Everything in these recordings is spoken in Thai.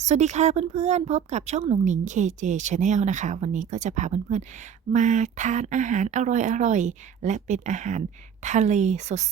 สวัสดีค่ะเพื่อนๆ พบกับช่องหนุ่งหนิง KJ Channel นะคะ วันนี้ก็จะพาเพื่อนๆ มาทานอาหารอร่อยๆ และเป็นอาหารทะเล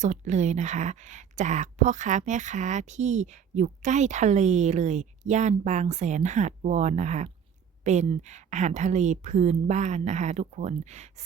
สดๆ เลยนะคะ จากพ่อค้าแม่ค้าที่อยู่ใกล้ทะเลเลย ย่านบางแสนหาดวอนนะคะ เป็นอาหารทะเลพื้นบ้านนะคะทุกคน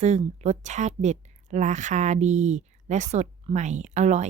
ซึ่งรสชาติเด็ดราคาดี และสดใหม่อร่อย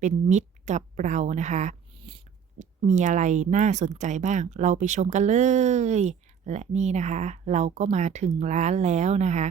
เป็นมิตรกับเรานะคะ มีอะไรน่าสนใจบ้าง เราไปชมกันเลย และนี่นะคะ เราก็มาถึงร้านแล้วนะคะ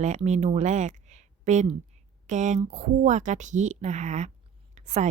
และเมนูแรกเป็นแกงคั่วกะทินะคะ ใส่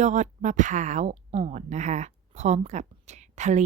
ยอดมะพร้าวอ่อนนะคะ พร้อมกับทะเล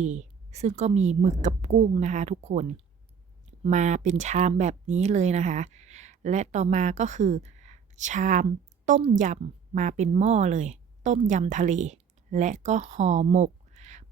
ซึ่งก็มีหมึกกับกุ้งนะคะ ทุกคนมาเป็นชามแบบนี้เลยนะคะ และต่อมาก็คือ ชามต้มยำมาเป็นหม้อเลย ต้มยำทะเล และก็ห่อหมก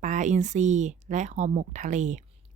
ปลาอินทรีและห่อหมกทะเล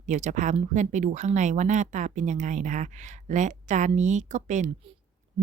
เดี๋ยวจะพาเพื่อนๆไปดูข้างในว่าหน้าตาเป็นยังไงนะคะ และจานนี้ก็เป็น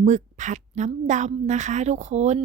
หมึกผัดน้ำดำนะคะทุกคน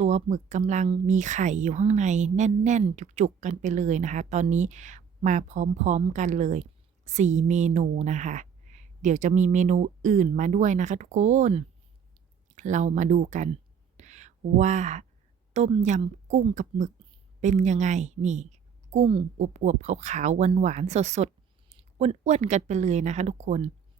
ตัวหมึกกำลังมีไข่อยู่ข้างในแน่นๆ จุกๆกันไปเลยนะคะ ตอนนี้มาพร้อมๆกันเลย 4 เมนูนะคะ เดี๋ยวจะมีเมนูอื่นมาด้วยนะคะทุกคน เรามาดูกันว่า ต้มยำกุ้งกับหมึกเป็นยังไงนี่ กุ้งอวบๆขาวๆหวานๆสดๆอ้วนๆกันไปเลยนะคะ ทุกคน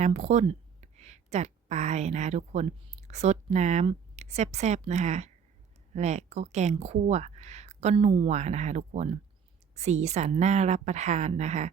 น้ำข้น จัดไปนะทุกคนซดน้ำแซ่บๆนะคะ และก็แกงคั่ว ก็นัวนะคะ ทุกคน สีสันน่ารับประทานนะคะ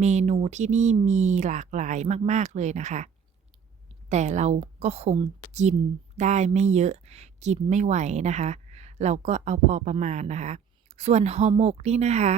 เมนูที่นี่มีหลากหลายมาก ๆ เลยนะคะ แต่เราก็คงกินได้ไม่เยอะ กินไม่ไหวนะคะ เราก็เอาพอประมาณนะคะ ส่วนห่อหมกนี่นะคะ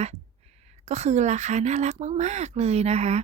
ก็คือราคาน่ารักมาก ๆ เลยนะคะ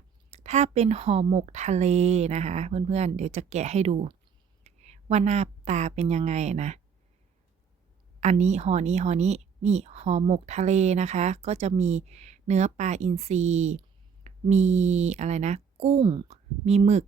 ถ้าเป็นห่อหมกทะเลนะคะ เพื่อน ๆ เดี๋ยวจะแกะให้ดู ว่าหน้าตาเป็นยังไงนะ อันนี้ห่อนี้ห่อนี้นี่ห่อหมกทะเลนะคะ ก็จะมีเนื้อปลาอินทรีมีอะไรนะ กุ้ง มีหมึก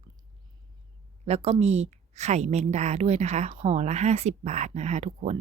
แล้วก็มีไข่แมงดาด้วยนะคะห่อละ 50 บาทนะคะทุกคน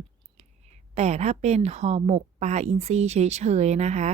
แต่ถ้าเป็นห่อหมกปลาอินทรีเฉยๆนะคะ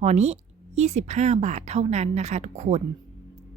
ห่อนี้ 25 บาทเท่านั้นนะคะ ทุกคน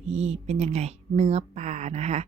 นี่เป็นยังไงเนื้อปลานะคะ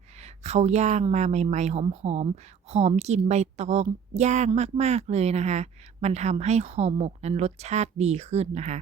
เขาย่างมาใหม่ ๆ หอมๆหอมกลิ่นใบตองย่างมากๆเลยนะคะ มันทำให้ห่อหมกนั้นรสชาติดีขึ้นนะคะ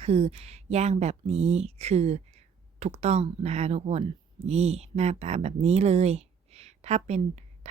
คือย่างแบบนี้คือถูกต้องนะคะทุกคน นี่หน้าตาแบบนี้เลย ถ้าเป็น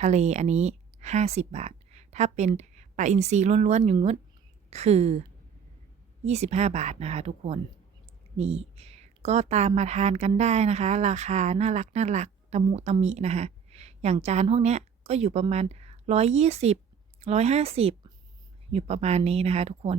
ทะเลอันนี้ 50 บาท ถ้าเป็นปลาอินทรีล้วนๆอย่างงุ้นคือ 25 บาทนะคะทุกคน นี่ ก็ตามมาทานกันได้นะคะ ราคาน่ารักน่ารักตะมุตะมินะคะ อย่างจานพวกเนี้ยก็อยู่ประมาณ 120 150 อยู่ประมาณนี้นะคะทุกคน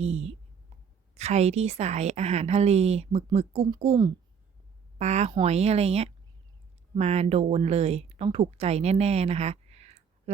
นี่ ใครที่สายอาหารทะเลหมึกหมึกกุ้งกุ้ง ปลาหอยอะไรเงี้ย มาโดนเลย ต้องถูกใจแน่ ๆ นะคะ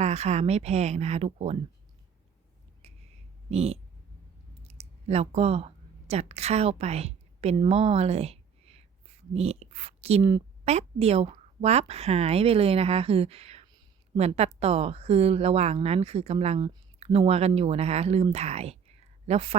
ราคาไม่แพงนะคะทุกคน นี่ แล้วก็จัดข้าวไปเป็นหม้อเลย นี่กินแป๊บเดียววับหายไปเลยนะคะ คือเหมือนตัดต่อคือระหว่างนั้นคือกำลังนัวกันอยู่นะคะ ลืมถ่าย แล้วไฟ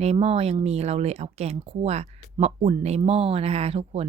ในหม้อยังมีเราเลยเอาแกงคั่วมาอุ่นในหม้อนะคะ ทุกคน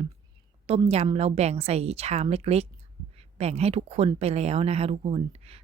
ต้มยำเราแบ่งใส่ชามเล็กๆ แบ่งให้ทุกคนไปแล้วนะคะทุกคน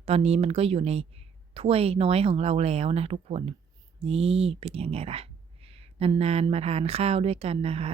ตอนนี้มันก็อยู่ในถ้วยน้อยของเราแล้วนะทุกคน นี่เป็นยังไงล่ะ นานๆมาทานข้าวด้วยกันนะคะ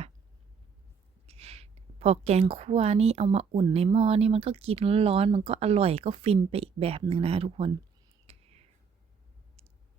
พอแกงคั่วนี่เอามาอุ่นในหม้อนี่มันก็กินร้อนๆมันก็อร่อยก็ฟินไปอีกแบบหนึ่งนะคะทุกคน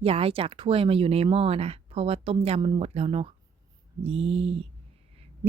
ย้ายจากถ้วยมาอยู่ในหม้อนะ เพราะว่าต้มยำมันหมดแล้วเนาะ นี่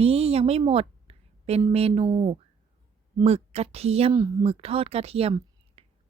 นี่ยังไม่หมด เป็นเมนูหมึกกระเทียม หมึกทอดกระเทียม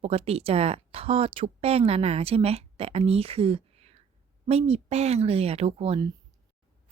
ปกติจะทอดชุบแป้งหนาๆใช่ไหม แต่อันนี้คือไม่มีแป้งเลยอะทุกคน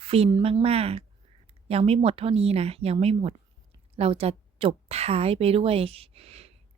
ฟินมากๆ ยังไม่หมดเท่านี้นะ ยังไม่หมด เราจะจบท้ายไปด้วย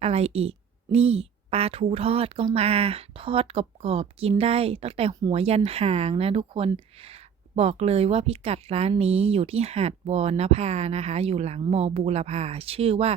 อะไรอีก นี่ปลาทูทอดก็มา ทอดกรอบๆ กินได้ตั้งแต่หัวยันหางนะทุกคน บอกเลยว่าพิกัดร้านนี้อยู่ที่หาดวอนนภานะคะ อยู่หลังมอบูรพาชื่อว่า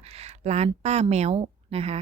ร้านป้าแมวนะคะ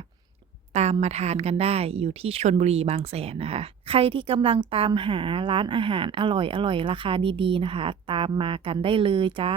ตามมาทานกันได้อยู่ที่ชนบุรีบางแสนนะคะ ใครที่กำลังตามหาร้านอาหารอร่อยอร่อยราคาดีๆนะคะ ตามมากันได้เลยจ้า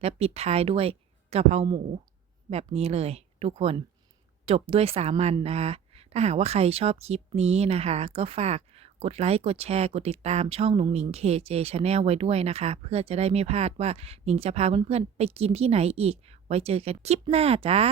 และปิดท้ายด้วยกะเพราหมูแบบนี้เลย ทุกคนจบด้วยสามัญนนะคะ ถ้าหากว่าใครชอบคลิปนี้นะคะ ก็ฝาก กดไลค์ กดแชร์ กดติดตามช่องหนุ่งหนิง KJ Channel ไว้ด้วยนะคะ เพื่อจะได้ไม่พลาดว่าหนิงจะพาเพื่อนๆ ไปกินที่ไหนอีก ไว้เจอกันคลิปหน้าจ้า